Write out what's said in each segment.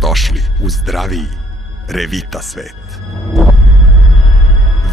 Dobrodošli u zdraviji Revita svet.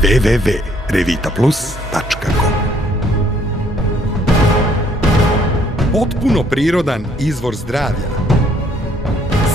www.revitaplus.com Potpuno prirodan izvor zdravlja.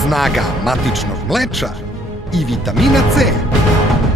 Snaga matičnog mleča i vitamina C.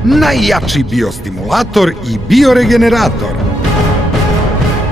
Najjači biostimulator i bioregenerator.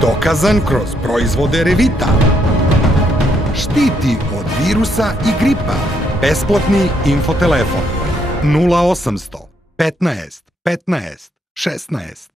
Dokazan kroz proizvode Revita. Štiti od virusa i gripa. Besplatni infotelefon. 0800 15 15 16